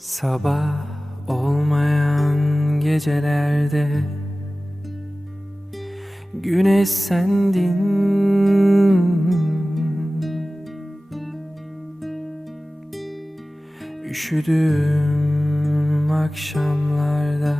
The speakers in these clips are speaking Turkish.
Sabah olmayan gecelerde Güneş sendin. Üşüdüm akşamlarda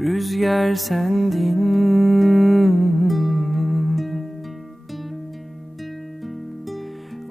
Rüzgar sendin.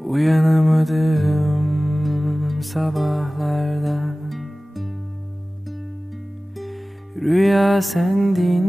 Uyanamadım sabahlarda. Rüya sendin.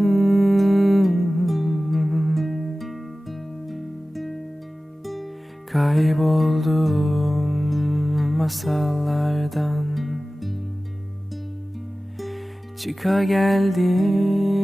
Kayboldum masallardan. Çıka geldin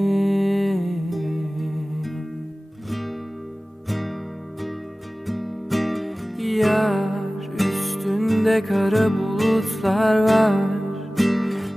Yar üstünde kara bulutlar var.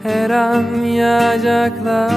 Her an yağacaklar.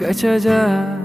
Kaçacak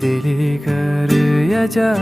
delik arayacak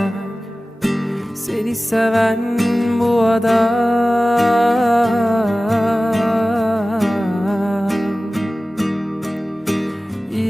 Seni seven bu adam.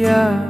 Yar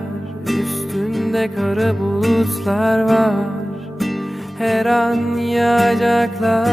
üstünde kara bulutlar var. Her an yağacaklar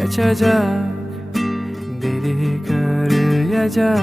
Kaçacak delik arayacak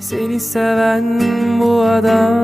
Seni seven bu adam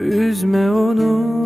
Üzme onu.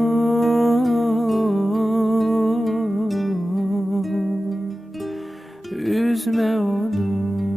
Üzme onu